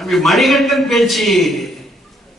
அப்படி மணிகண்டன் பேச்சு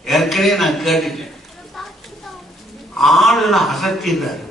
ஏற்கனவே நான் கேட்டுட்டேன். ஆளுல அசத்திடுறாரு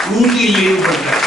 தூங்கில் ஈடுபட்டார்.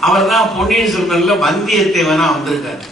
அவர் தான் பொன்னியின் செல்வன்ல வந்தியத்தேவனா வந்திருக்காரு.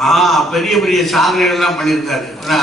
ஆ பெரிய பெரிய சாதனைகள்லாம் பண்ணியிருக்காரு ஆனா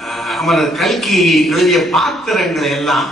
அஹ், அமரர் கல்கி எழுதிய பாத்திரங்களை எல்லாம்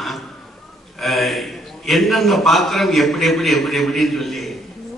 அஹ், எந்தெந்த பாத்திரம் எப்படி எப்படி எப்படி எப்படின்னு சொல்லி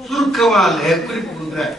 சுருக்கமாக குறிப்பு கொடுக்குறாரு.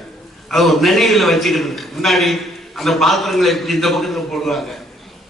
அது ஒரு நினைவில் வச்சுக்கிறது முன்னாடி அந்த பாத்திரங்களை இப்படி இந்த பக்கத்தில் போடுவாங்க.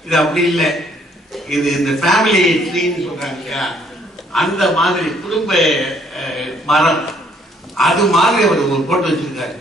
இது அப்படி இல்லை. இது இந்த ஃபேமிலி ட்ரீன்னு சொல்றாங்க இல்லையா? அந்த மாதிரி குடும்ப மரம். அது மாதிரி அவர் ஒரு போட்டு வச்சிருக்காரு.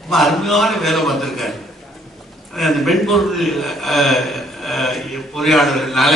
ரொம்ப அருமையான வேலை பார்த்துருக்காரு. அந்த மென்பொருள் அஹ், பொறியாளர்கள்னால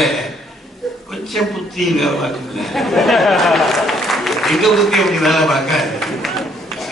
கொஞ்சம் புத்தி வேலை பார்க்கல எங்க புத்தி அப்படி வேலை பார்க்காது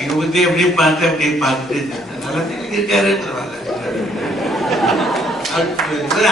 எங்க புத்தி அப்படியே பார்த்து அப்படியே பார்த்துட்டு நல்லா இருக்காரு பரவாயில்ல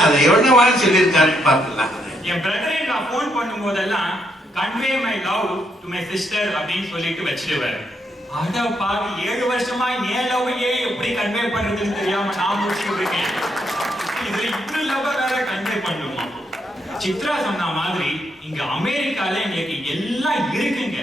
அதை எவ்வளவு மாதிரி சொல்லியிருக்காருன்னு பார்க்கலாம் என் பிரதரை நான் ஃபோன் பண்ணும் போதெல்லாம் convey my love to my sister அப்படின்னு சொல்லிட்டு வச்சிருவாரு. அட பாவி ஏழு வருஷமா என் லவ்வையே எப்படி கன்வே பண்றதுன்னு தெரியாம நான் முடிச்சுட்டு இருக்கேன். இதுல இன்னும் லவ் வேற கன்வே பண்ணுமா? சித்ரா சொன்ன மாதிரி இங்க அமெரிக்கால எங்களுக்கு எல்லாம் இருக்குங்க.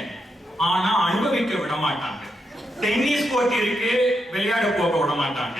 ஆனா அனுபவிக்க விட மாட்டாங்க. டென்னிஸ் கோர்ட் இருக்கு விளையாட போக விட மாட்டாங்க.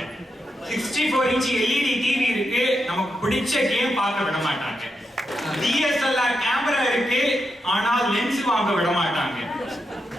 Sixty four inch LED TV இருக்கு நமக்கு பிடிச்ச கேம் பார்க்க விட மாட்டாங்க. டிஎஸ்எல்ஆர் கேமரா இருக்கு ஆனால் லென்ஸ் வாங்க விட மாட்டாங்க.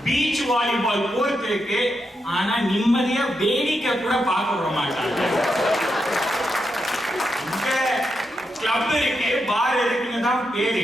பீச் வாலிபால் கோர்ட் இருக்கு ஆனா நிம்மதியா வேடிக்கை கூட பார்க்க விட மாட்டாங்க. இங்க கிளப் இருக்கு. யார் இருக்குன்னு தான் பேரு.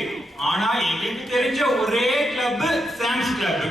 ஆனா எங்களுக்கு தெரிஞ்ச ஒரே கிளப் சாம்ஸ் கிளப்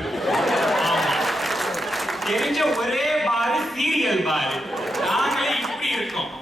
தெரிஞ்ச ஒரே பார் சீரியல் பார் நாங்களே இப்படி இருக்கோம்.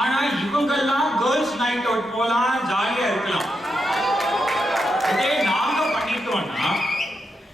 ஆனா இவங்கெல்லாம் கேர்ள்ஸ் நைட் அவுட் போலாம் ஜாலியா இருக்கலாம். இதே நாங்க பண்ணிட்டோம்னா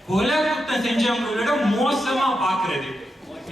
கொலை குத்தம் செஞ்சவங்களோட மோசமா பாக்குறது.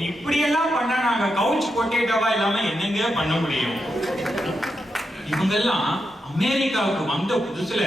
இப்படி எல்லாம் பண்ணா நாங்க கவுச் பொட்டேட்டோவா இல்லாம என்னங்க பண்ண முடியும்? இவங்கெல்லாம் அமெரிக்காவுக்கு வந்த புதுசுல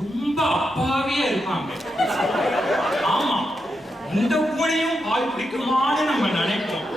ரொம்ப அப்பாவியா இருப்பாங்க. ஆமா இந்த பூனையும் பால் குடிக்குமான்னு நம்ம நினைப்போம்.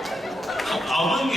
அவங்க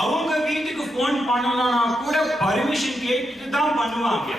அவங்க வீட்டுக்கு போன் பண்ணணும்னா கூட பர்மிஷன் கேட்டுட்டு தான் பண்ணுவாங்க.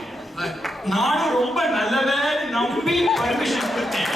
நானும் ரொம்ப நல்லவேன்னு நம்பி பர்மிஷன் கொடுத்தேன்.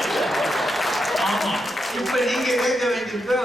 ஆமா. இப்ப நீங்க கேட்க வேண்டியதோ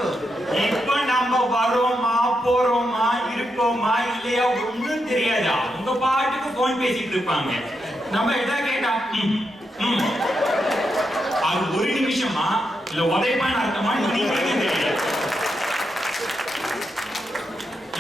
இப்ப நம்ம வரோமா போறோமா இருப்போமா இல்லையா ஒண்ணும் தெரியாதா? உங்க பாட்டுக்கு போன் பேசிட்டு இருப்பாங்க. நம்ம எதா கேட்டா அது ஒரு நிமிஷமா? இல்ல உதைப்பான்னு அர்த்தமா? நீங்களுக்கே தெரியல.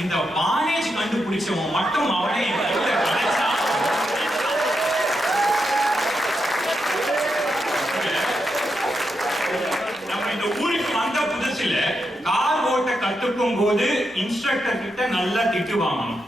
இந்த பானேஜ் கண்டுபிடிச்சவன் மட்டும் அவனே நம்ம இந்த ஊருக்கு வந்த புதுசுல கார் ஓட்ட கத்துக்கும் போது இன்ஸ்ட்ரக்டர் கிட்ட நல்லா திட்டு வாங்கணும்.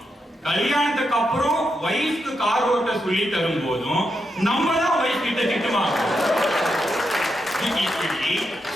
கல்யாணத்துக்கு அப்புறம் ஒய்ஃப்க்கு கார் ஓட்ட சொல்லி தரும் போதும் நம்ம தான் கிட்ட திட்டு வாங்கணும்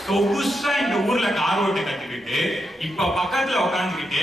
சொகுசா இந்த ஊர்ல கார் ஓட்ட கத்துக்கிட்டு இப்ப பக்கத்துல உட்காந்துக்கிட்டு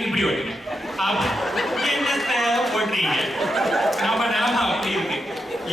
இப்படி ஓட்டுங்க என்னத்த ஓட்டுறீங்க? நம்ம நிலைமை அப்படி இருக்கு.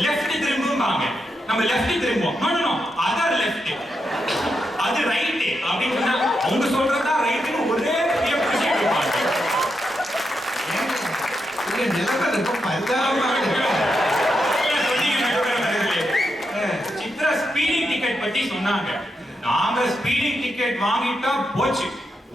லெஃப்ட் திரும்பும்பாங்க. நம்ம லெஃப்ட் திரும்புவோம். அதர் லெஃப்ட் அது ரைட் அப்படின்னு சொன்னா அவங்க சொல்றதா ரைட்னு ஒரே பெரிய பிடிச்சிட்டு இருப்பாங்க இங்க நிலைமை ரொம்ப பரிதாபமா இருக்கு. சொன்னீங்க நடுவர்களே. சித்ரா ஸ்பீடிங் டிக்கெட் பத்தி சொன்னாங்க. நாங்க ஸ்பீடிங் டிக்கெட் வாங்கிட்டா போச்சு.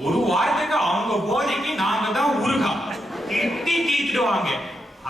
ஒரு வாரத்துக்கு அவங்க போதைக்கு நாங்க தான் ஊருகா திட்டி தீத்துடுவாங்க.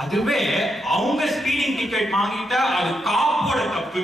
அதுவே அவங்க ஸ்பீடிங் டிக்கெட் வாங்கிட்டா அது காப்போட தப்பு.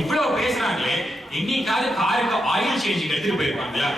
இவ்வளவு பேசுறாங்களே. இன்னைக்காவது காருக்கு ஆயில் சேஞ்ச் எடுத்துட்டு போயிருப்பாங்களா?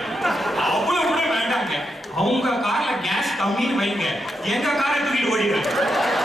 அவ்வளவு கூட வேண்டாங்க. அவங்க கார்ல கேஸ் கம்மின்னு வைங்க. எங்க காரை தூக்கிட்டு ஓடிடுறாங்க.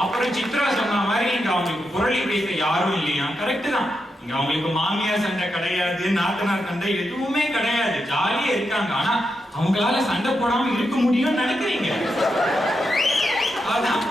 அப்புறம் சித்ரா சொன்ன மாதிரி இங்க அவங்களுக்கு புரளி பேச யாரும் இல்லையா? கரெக்ட் தான். இங்க அவங்களுக்கு மாமியார் சண்டை கிடையாது நாத்தனார் சண்டை எதுவுமே கிடையாது. ஜாலியா இருக்காங்க. ஆனா அவங்களால சண்டை போடாம இருக்க முடியும்னு நினைக்கிறீங்க. அதான்.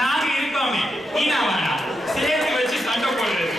நாங்க இருக்கோமே. நீனா வேணாம் சேர்த்து வச்சு சண்டை போடுறது.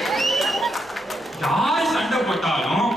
யாரு சண்டை போட்டாலும்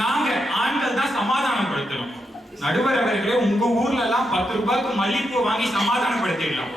நாங்க ஆண்கள் தான் சமாதானப்படுத்தணும் நடுவர் அவர்களே உங்க ஊர்ல எல்லாம் பத்து ரூபாய்க்கு மல்லிப்பூ வாங்கி சமாதானப்படுத்திடலாம்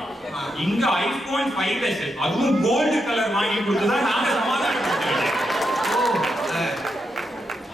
இங்க ஐபோன் ஃபைவ் எஸ் அதுவும் கோல்டு கலர் வாங்கி கொடுத்ததா நாங்க சமாதானம்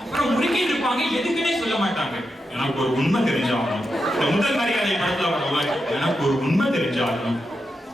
அப்புறம் முறுக்கிட்டு இருப்பாங்க எதுக்குன்னே சொல்ல மாட்டாங்க. எனக்கு ஒரு உண்மை தெரிஞ்சாகணும். இந்த முதல் மரியாதை படத்துல வரல எனக்கு ஒரு உண்மை தெரிஞ்சாகணும்.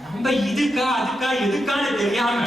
நம்ம இதுக்கா அதுக்கா எதுக்கான்னு தெரியாம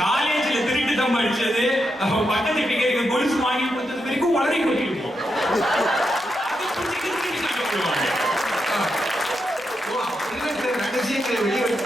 காலேஜ்ல திருட்டு தான் படிச்சது நம்ம பக்கத்து டிக்கெட்டுக்கு கொலுசு வாங்கி கொடுத்தது வரைக்கும் உளறி கொட்டிருப்போம்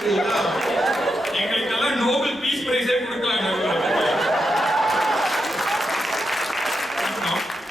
வெளியே எங்களுக்கெல்லாம் நோபல் பீஸ் பிரைஸே கொடுக்கலாம்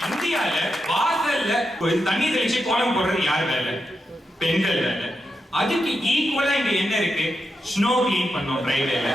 இந்தியால வாசல்ல ஒரு தண்ணி தெளிச்சு கோலம் போடுறது யார் வேலை? பெண்கள் வேலை. அதுக்கு ஈக்குவலா இங்க என்ன இருக்கு? ஸ்னோ கிளீன் பண்ணோம் டிரைவேல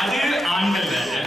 அது ஆண்கள் வேலை.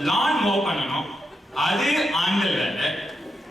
லான் மோ பண்ணணும். அது ஆண்கள் வேலை.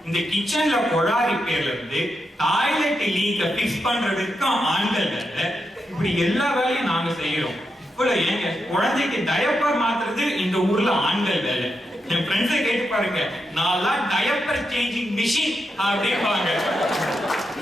இந்த கிச்சன்ல குழா ரிப்பேர்ல இருந்து டாய்லெட் லீக்க பிக்ஸ் பண்றதுக்கும் ஆண்கள் வேலை இப்படி எல்லா வேலையும் நாங்க செய்யறோம். இவ்வளவு ஏங்க குழந்தைக்கு டயப்பர் மாத்துறது இந்த ஊர்ல ஆண்கள் வேலை என் ஃப்ரெண்ட்ஸை கேட்டு பாருங்க நான்லாம் டயப்பர் சேஞ்சிங் மிஷின் அப்படிம்பாங்க.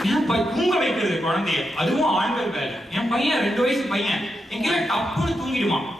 என் பை- தூங்க வைக்கிறது குழந்தைய அதுவும் ஆண்கள் வேலை. என் பையன் ரெண்டு வயசு பையன். எங்கேயா டப்புன்னு தூங்கிடுவான்.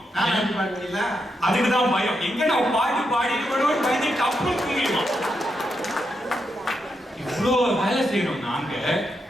அதுக்குதான் பயம். எங்க நான் பாட்டு பாடிட்டு வருவோம் பயந்து டப்புன்னு தூங்கிடுவான். இவ்வளோ வேலை செய்யறோம் நாங்க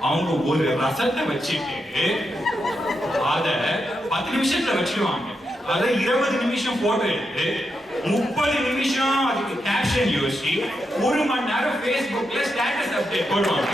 அவங்க ஒரு ரசத்தை வச்சுட்டு அத பத்து நிமிஷத்துல வச்சிருவாங்க. அத இருபது நிமிஷம் போட்டோ எடுத்து முப்பது நிமிஷம் அதுக்கு கேப்ஷன் யோசிச்சு ஒரு மணி நேரம் ஃபேஸ்புக்கில் ஸ்டேட்டஸ் அப்டேட் போடுவாங்க.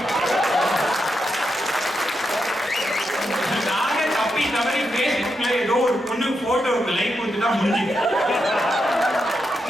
நாங்க தப்பி தவறி Facebookல ஏதோ ஒரு பொண்ணு போட்டோவுக்கு லைக் கொடுத்துட்டா முடிஞ்சு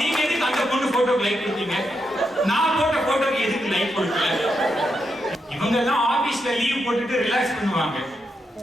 நீங்க எதுக்கு அந்த பொண்ணு போட்டோக்கு லைக் கொடுத்தீங்க? நான் போட்ட போட்டோக்கு எதுக்கு லைக் கொடுக்கல இவங்க எல்லாம் ஆபீஸ்ல லீவ் போட்டுட்டு ரிலாக்ஸ் பண்ணுவாங்க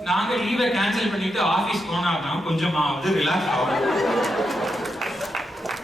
நாங்க லீவை கேன்சல் பண்ணிட்டு ஆபீஸ் போனாதான் கொஞ்சமாவது ரிலாக்ஸ் ஆகும்.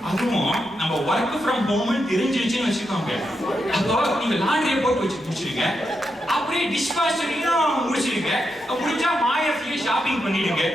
அதுவும் நம்ம ஒர்க் ஃப்ரம் ஹோம்னு தெரிஞ்சிருச்சுன்னு வச்சுக்கோங்க. அப்போ நீங்க லாண்ட்ரியை போட்டு வச்சு முடிச்சிருங்க அப்படியே டிஷ் வாஷரையும் முடிச்சிருங்க முடிஞ்சா மாயஸ்லயே ஷாப்பிங் பண்ணிடுங்க.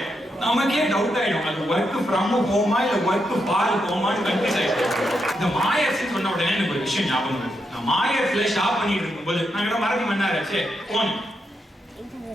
நமக்கே டவுட் ஆயிடும். அது ஒர்க் ஃப்ரம் ஹோமா இல்ல ஒர்க் ஃபார் ஹோமான்னு கன்ஃபியூஸ் ஆயிடும் இந்த மாயர்ஸ் சொன்ன உடனே எனக்கு ஒரு விஷயம் ஞாபகம் நான் மாயர்ஸ்ல ஷாப் பண்ணிட்டு இருக்கும்போது நான் கூட மறந்து மன்னாராச்சே போன்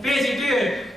பேசிட்டு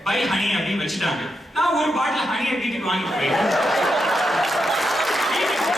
பை ஹனி அப்படின்னு வச்சுட்டாங்க. நான் ஒரு பாட்டில் ஹனியை வீட்டுக்கு வாங்கி போயிட்டேன். வீட்டுக்கு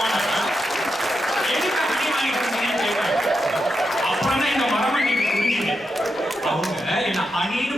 என்ன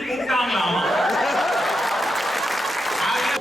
கூப்பிட்டாங்களாமா.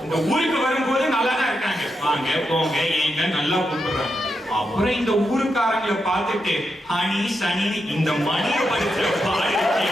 இந்த ஊருக்கு வரும்போது நல்லா தான் இருக்காங்க. வாங்க போங்க ஏங்க நல்லா கூப்பிடுறாங்க அப்புறம் இந்த ஊருக்காரங்களை பார்த்துட்டு ஹனி சனி இந்த மணியை படுத்துற பாடு இருக்கே,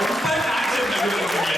ரொம்ப டார்ச்சர் பண்ணுவாங்க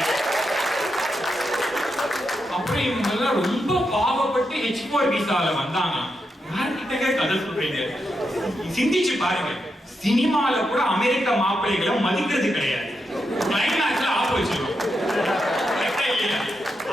அப்புறம் இவங்க எல்லாம் ரொம்ப பாவப்பட்டு ஹெச் போர் விசால வந்தாங்க. யார்கிட்டங்க கதை சொல்றீங்க? சிந்திச்சு பாருங்க. சினிமால கூட அமெரிக்க மாப்பிள்ளைகளை மதிக்கிறது கிடையாது. கிளைமேக்ஸ்ல ஆப்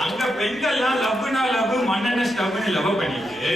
அங்க பெண்கள்லாம் லவ்னா லவ் மண்ணெண்ண ஸ்டவ்னு லவ் பண்ணிட்டு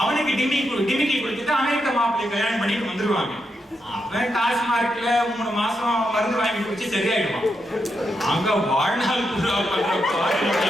அவனுக்கு டிமி டிமிக்கி கொடுத்துட்டு அமெரிக்க மாப்பிள்ளை கல்யாணம் பண்ணிட்டு வந்துருவாங்க. அவன் டாஸ்மார்க்ல மூணு மாசம் மருந்து வாங்கி குடிச்சு சரியாயிடுவான். அங்க வாழ்நாள் பூரா பண்ற பாருங்க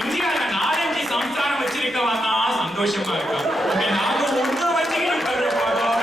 இந்தியால நாலஞ்சு சம்சாரம் வச்சிருக்கவன் தான் சந்தோஷமா இருக்கான் இங்க நாங்க ஒண்ணு வச்சுக்கிட்டு பண்ற பாடம்.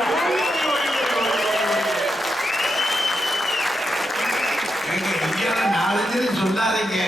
எங்க இந்தியால நாலஞ்சு சொல்லாதீங்க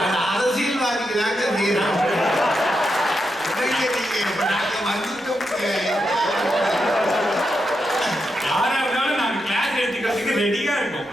அது அரசியல்வாதிக்கு தாங்க தீரம் ரெடியா இருக்கோம்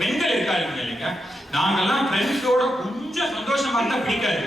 பெண்கள் இருக்காங்க இல்லைங்க நாங்கெல்லாம் ஃப்ரெண்ட்ஸோட கொஞ்சம் சந்தோஷமா இருந்தா பிடிக்காது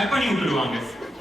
கட் பண்ணி விட்டுடுவாங்க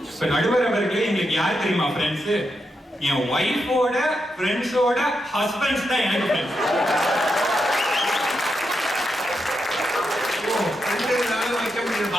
இப்ப நடுவர் அவர்களே எங்களுக்கு யார் தெரியுமா ஃப்ரெண்ட்ஸ் என் ஒய்ஃபோட ஃப்ரெண்ட்ஸோட ஹஸ்பண்ட்ஸ் தான் எனக்கு ஃப்ரெண்ட்ஸ் வைக்க முடியும்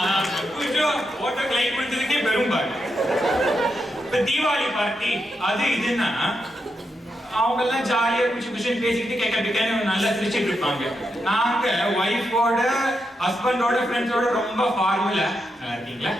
கொஞ்சம் போட்டோ லைக் பண்றதுக்கே பெரும் பாரு இப்ப தீபாவளி பார்ட்டி அது இதுன்னா அவங்க எல்லாம் ஜாலியா குச்சி குச்சின்னு பேசிக்கிட்டு கேட்க பிக்கன்னு நல்லா சிரிச்சிட்டு இருப்பாங்க. நாங்க ஒய்ஃபோட ஹஸ்பண்டோட ஃப்ரெண்ட்ஸோட ரொம்ப ஃபார்மலா இருக்கீங்களா?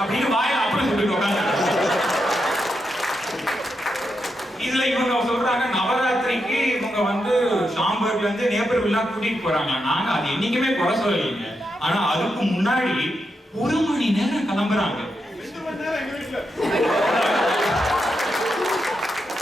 அப்படின்னு வாயில அப்படி சொல்லிட்டு உட்காந்து இதுல இவங்க சொல்றாங்க நவராத்திரிக்கு இவங்க வந்து ஷாம்பர்ல இருந்து நேபர் வில்லா கூட்டிட்டு போறாங்க. நாங்க அது என்னைக்குமே குறை சொல்லலைங்க. ஆனா அதுக்கு முன்னாடி ஒரு மணி நேரம் கிளம்புறாங்க.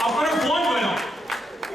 அப்புறம் போன் வரும்.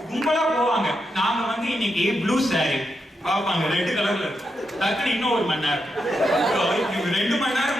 கும்பலா போவாங்க. நாங்க வந்து இன்னைக்கு ப்ளூ சாரி பார்ப்பாங்க ரெட் கலர்ல டக்குனு இன்னும் ஒரு மணி நேரம். ரெண்டு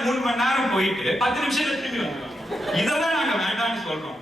மூணு மணி நேரம் போயிட்டு பத்து நிமிஷத்துல திரும்பி வந்துருவாங்க. இதெல்லாம் நாங்க வேண்டாம்னு சொல்றோம்.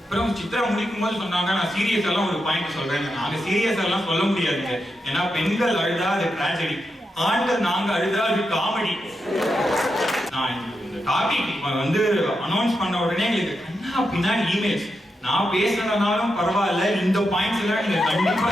அப்புறம் சித்ரா முடிக்கும் போது சொன்னாங்க நான் சீரியஸ் எல்லாம் ஒரு பாயிண்ட் சொல்றேன். நாங்க சீரியஸ் எல்லாம் சொல்ல முடியாதுங்க. ஏன்னா பெண்கள் அழுதா அது டிராஜடி ஆண்கள் நாங்க அழுதா அது காமெடி நான் இந்த டாபிக் வந்து அனௌன்ஸ் பண்ண உடனே எங்களுக்கு கண்ணா பின்னாடி இமெயில்ஸ் நான் பேசுறதுனாலும் பரவாயில்ல இந்த பாயிண்ட்ஸ் எல்லாம் நீங்க கண்டிப்பா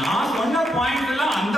நான் சொன்ன பாயிண்ட் எல்லாம் அந்த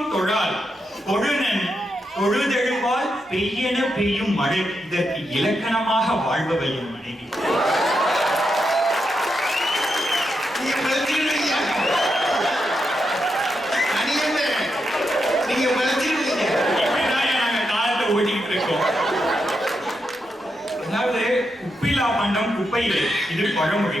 தொப்பையிலே இது பழமொழி.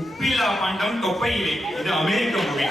உப்பில்லா பண்டம் தொப்பையிலே இது அமெரிக்க மொழி.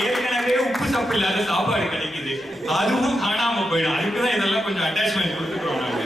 ஏற்கனவே உப்பு சப்பு இல்லாத சாப்பாடு கிடைக்குது. அதுவும் காணாம போயிடும். அதுக்குதான் இதெல்லாம் கொஞ்சம் அட்டாச்மெண்ட் கொடுத்துக்கிறோம் நாங்க.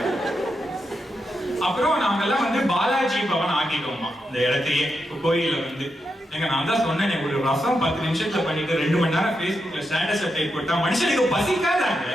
அப்புறம் நாங்கெல்லாம் வந்து பாலாஜி பவன் ஆக்கிட்டோமா இந்த இடத்தையே. கோயில வந்து ஏங்க நான் தான் சொன்னேன் ஒரு ரசம் பத்து நிமிஷத்துல பண்ணிட்டு ரெண்டு மணி நேரம் Facebookல ஸ்டேட்டஸ் அப்டேட் போட்டா மனுஷனுக்கு பசிக்காதாங்க?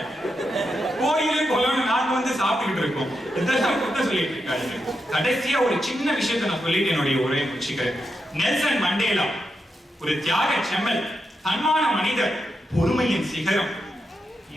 கோயிலு குளம் நாங்க வந்து சாப்பிட்டுக்கிட்டு இருக்கோம். இதெல்லாம் குத்த சொல்லிட்டு இருக்காங்க கடைசியா ஒரு சின்ன விஷயத்த நான் சொல்லிட்டு என்னுடைய உரையை முடிச்சுக்கிறேன் நெல்சன் மண்டேலா ஒரு தியாக செம்மல் தன்மான மனிதர் பொறுமையின் சிகரம்.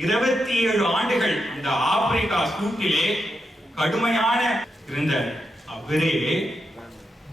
இருபத்தி ஏழு ஆண்டுகள் இந்த ஆப்பிரிக்கா சூட்டிலே கடுமையான இருந்த அவரே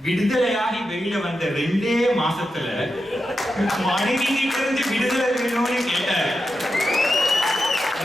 விடுதலையாகி வெளியில வந்த ரெண்டே மாசத்துல மனைவி இருந்து விடுதலை வேணும்னு கேட்டார்.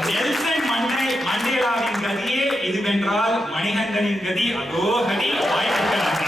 நெல்சன் மண்டே மண்டேலாவின் கதியே இதுவென்றால் மணிகண்டனின் கதி. அதோ கதி வாய்ப்புகளாக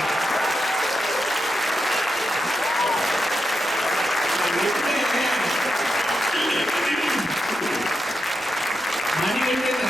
மணிகண்டன்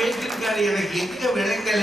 பேசியிருக்காரு. எனக்கு எங்க விளங்கல?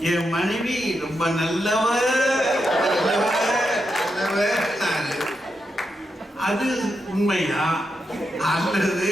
என் மனைவி ரொம்ப நல்லவ அது உண்மையா? அல்லது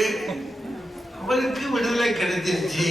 அவருக்கு விடுதலை கிடைச்சிருச்சு.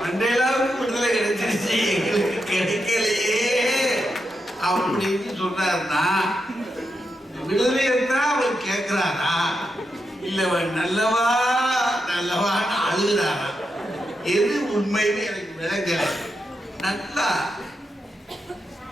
மண்டேலாவுக்கு விடுதலை கிடைச்சிருச்சு. எங்களுக்கு கிடைக்கலையே. அப்படின்னு சொன்னார்னா விடுதலை தான் அவர் கேட்கிறாரா இல்லை நல்லவா நல்லவான்னு அழுகிறாரா எது உண்மைன்னு எனக்கு விளங்கல நல்லா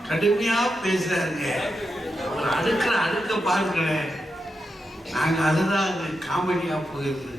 கடுமையா பேசுறாருங்க. அவர் அடுக்கிற அடுக்க பாருங்களேன். நாங்க அதுதான் அங்க காமெடியா போயிருக்கு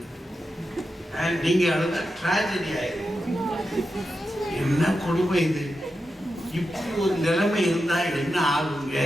நீங்க அழுதா டிராஜடி ஆயிடும் என்ன கொடுமை இது? இப்படி ஒரு நிலைமை இருந்தா என்ன ஆகுங்க?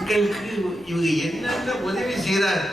எங்களுக்கு இவங்க என்னென்ன உதவி செய்யறாரு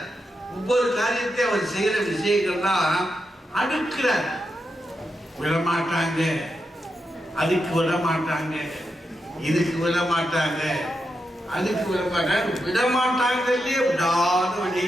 ஒவ்வொரு காரியத்தையும் அவர் செய்யற விஷயங்கள்லாம் அடுக்கிறார். விட மாட்டாங்க அதுக்கு விடமாட்டாங்க. இதுக்கு விட மாட்டாங்க அதுக்கு விட மாட்டாங்க இல்லையே விடாத வழி.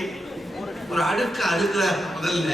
ஒரு அடுக்கு அடுக்கிறார் முதல்ல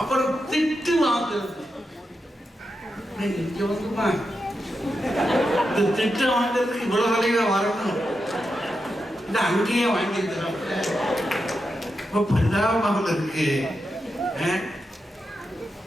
அப்புறம் திட்டு வாங்குறது இங்க வந்துமா இந்த திட்டு வாங்குறதுக்கு இவ்வளவு விலையா வரணும். இந்த அங்கேயே வாங்கியிருக்கிறோம் ரொம்ப பரிதாபமாக இருக்கு.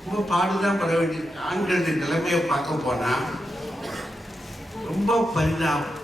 ரொம்ப பாடுதான் பட வேண்டியிருக்கு ஆண்களது நிலைமையை பார்க்க போனா ரொம்ப பரிதாபம்.